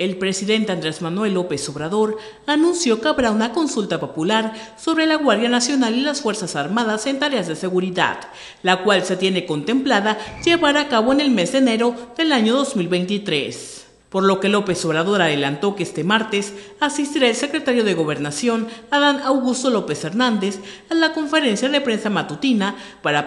El presidente Andrés Manuel López Obrador anunció que habrá una consulta popular sobre la Guardia Nacional y las Fuerzas Armadas en tareas de seguridad, la cual se tiene contemplada llevar a cabo en el mes de enero del año 2023. Por lo que López Obrador adelantó que este martes asistirá el secretario de Gobernación, Adán Augusto López Hernández, a la conferencia de prensa matutina para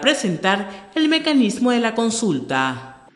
presentar el mecanismo de la consulta.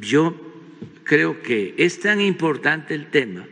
Yo creo que es tan importante el tema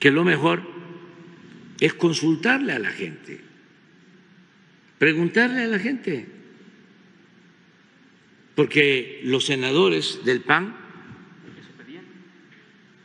que lo mejor es consultarle a la gente, preguntarle a la gente, porque los senadores del PAN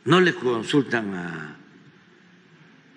no le consultan a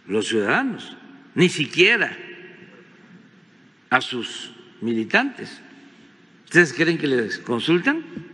los ciudadanos, ni siquiera a sus militantes. ¿Ustedes creen que les consultan?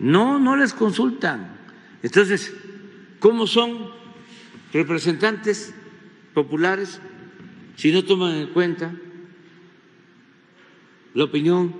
No, no les consultan. Entonces, ¿cómo son representantes populares si no toman en cuenta la opinión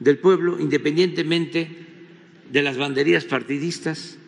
del pueblo independientemente de las banderías partidistas?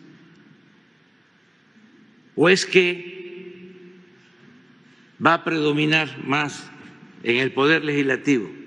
¿O es que va a predominar más en el poder legislativo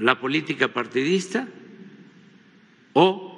la política partidista o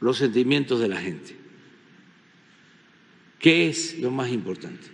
los sentimientos de la gente. ¿Qué es lo más importante?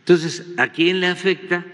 Entonces, ¿a quién le afecta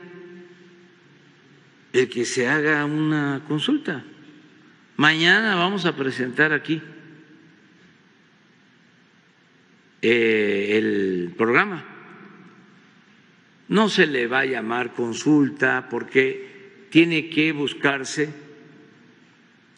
el que se haga una consulta? Mañana vamos a presentar aquí eh, el programa no se le va a llamar consulta porque tiene que buscarse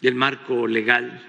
el marco legal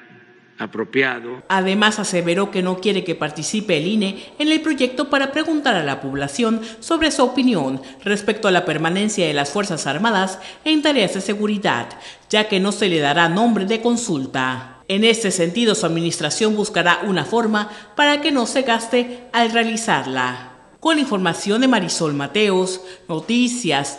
apropiado. Además, aseveró que no quiere que participe el INE en el proyecto para preguntar a la población sobre su opinión respecto a la permanencia de las Fuerzas Armadas en tareas de seguridad, ya que no se le dará nombre de consulta. En este sentido, su administración buscará una forma para que no se gaste al realizarla. Con información de Marisol Mateos, Noticias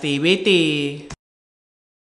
TVT.